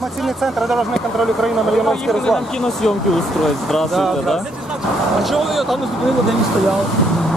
Информационный центр дорожный контроль Украины, Мальяновский Поїхали Руслан. нам кіносйомки устроїть. Здравствуйте, да? А чого ви там не зупинили, де він стояв?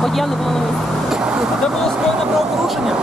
От я не була на місці. Це було скоєне правопорушення?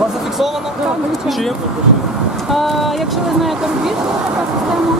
Вас зафіксовано? Чим? А, якщо ви знаєте рубіж, то така система.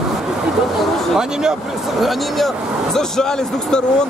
І тут лежить. Они меня, прис- они меня зажали с двух сторон,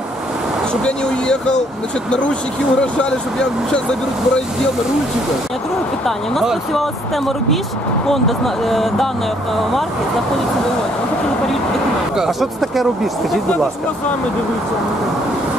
чтобы я не уехал. Значит, наручники угрожали, чтобы я сейчас заберут в райдел наручников. Друге питання. У нас працювала система рубіж, Honda е, даної автомарки знаходиться в вигоні. Ми хотіли перевірити документи. А що це таке рубіж? Скажіть, будь ласка. з вами дивіться.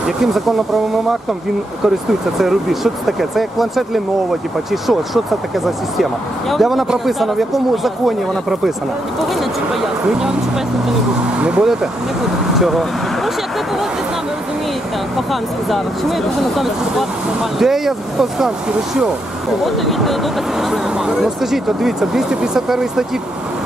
Яким законно-правовим актом він користується цей рубіж? Що це таке? Це як планшет Lenovo, типа, чи що? Що це таке за система? Я Де вона прописана? В якому законі вона прописана? Не повинна чи пояснити. Я вам нічого пояснити не буду. Не будете? Не буду. Чого? Тому що як ви поводитесь з нами, розумієте, по-хамськи зараз. Чому я повинна з вами спілкуватися нормально? Де я по-скамськи? Ви що? Фото, відео, доказів у нас немає. Ну скажіть, от дивіться, 251 статті.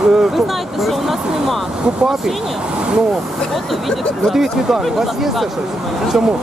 е, Ви знаєте, що у нас нема Купати? машині Ну, фото, відео. ну дивіться Віталій, У вас є це щось? Чому?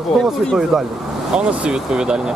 Хто у вас відповідальний? А у нас всі відповідальні.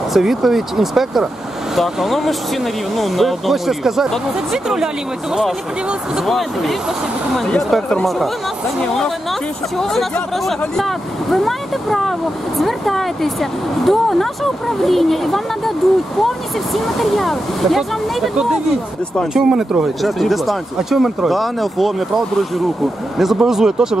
Це відповідь інспектора? Так, а ну ми ж всі на рівні, ну на Ви одному хочете рівні. сказати- Та ну, Дмитро Лялівий, тому що ви не подивилися З документи. Беріть ваші документи. Інспектор Мака. Чого ви нас, чого ви нас, чого ви нас ображаєте? Так, ви маєте право звертайтеся до нашого управління і вам нададуть повністю всі матеріали. Я ж вам не відмовила. А Дистанцію. чого ви мене трогаєте? Чесно, Скажіть, будь ласка. дистанцію. А чого ви мене трогаєте? Дане оформлення, право дорожнього руху не зобов'язує те, що ви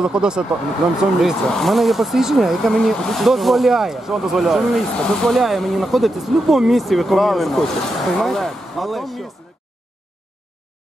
знаходилися та- на цьому місці. В мене є посвідчення, яке мені дозволяє. Що вам дозволяє? Журналіста дозволяє мені знаходитись в будь-якому місці, в якому я Правильно. Захочу. Але, Але, Але що?